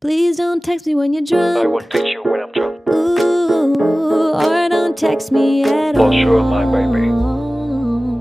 Please don't text me when you're I drunk. won't text you when I'm drunk. Ooh, or don't text me at all. For sure, my baby.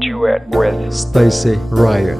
Duet with Stacy Ryan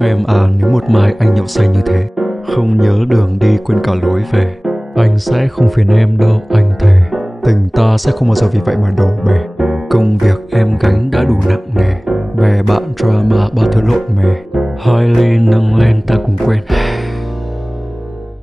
Em à nếu một mai anh nhậu say như thế Không nhớ đường đi quên cả lối về Anh sẽ không phiền em đâu anh thề Tình ta sẽ không bao giờ vì vậy mà đổ bể Công việc em gánh đã đủ nặng nề Bè bạn drama bao thứ lộn mề Hai ly nâng lên ta cùng quên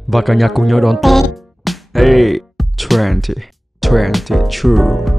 và cả nhà cùng nhau đón Tết. Hey 20 20 true.